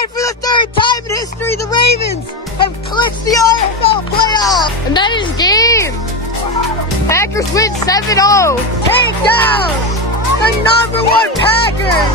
And for the third time in history, the Ravens have clinched the RFL playoff. And that is game. Packers win 7-0. Take down the number one Packers.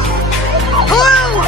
Blue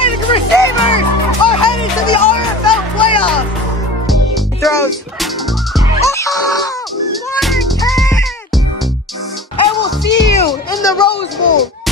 and the receivers are headed to the RFL playoff. Throws. Oh! One and ten! And we'll see you in the Rose Bowl.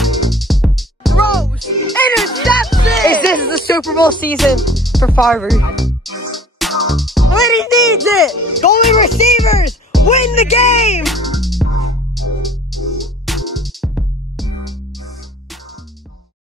Super Bowl season for Farver? Liddy needs it!